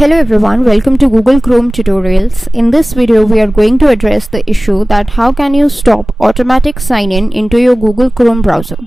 Hello everyone, welcome to Google Chrome tutorials. In this video, we are going to address the issue that how can you stop automatic sign-in into your Google Chrome browser.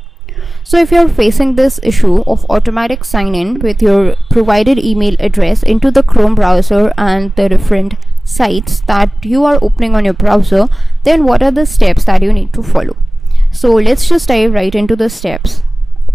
So if you're facing this issue of automatic sign-in with your provided email address into the Chrome browser and the different sites that you are opening on your browser, then what are the steps that you need to follow? So let's just dive right into the steps,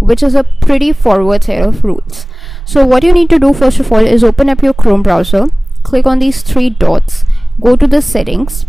which is a pretty forward set of rules. So what you need to do first of all is open up your Chrome browser, click on these three dots, go to the settings.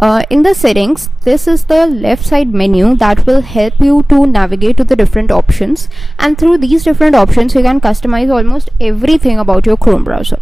Uh, in the settings, this is the left side menu that will help you to navigate to the different options. And through these different options you can customize almost everything about your Chrome browser.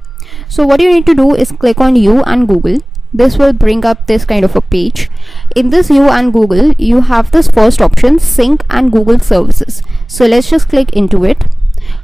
So what you need to do is click on you and Google. This will bring up this kind of a page. In this you and google you have this first option sync and google services so let's just click into it.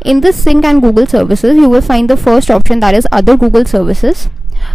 In this sync and google services you will find the first option that is other google services.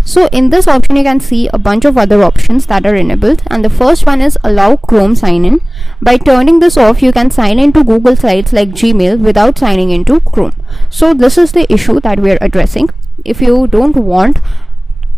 So in this option you can see a bunch of other options that are enabled. And the first one is allow chrome sign in by turning this off you can sign into google sites like gmail without signing into chrome. So this is the issue that we are addressing. If you don't want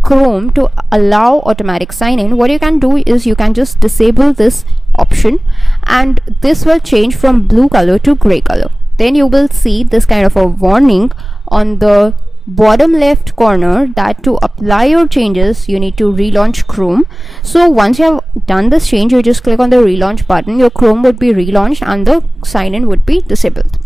Chrome to allow automatic sign in what you can do is you can just disable this option and this will change from blue color to gray color. Then you will see this kind of a warning on the bottom left corner that to apply your changes you need to relaunch chrome. So once you have done this change you just click on the relaunch button. Your chrome would be relaunched and the sign in would be disabled.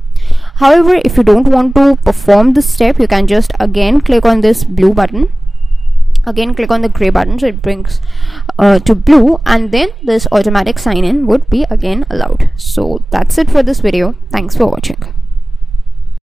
However if you don't want to perform this step you can just again click on this blue button again click on the gray button so it brings uh, to blue and then this automatic sign in would be again allowed. So that's it for this video. Thanks for watching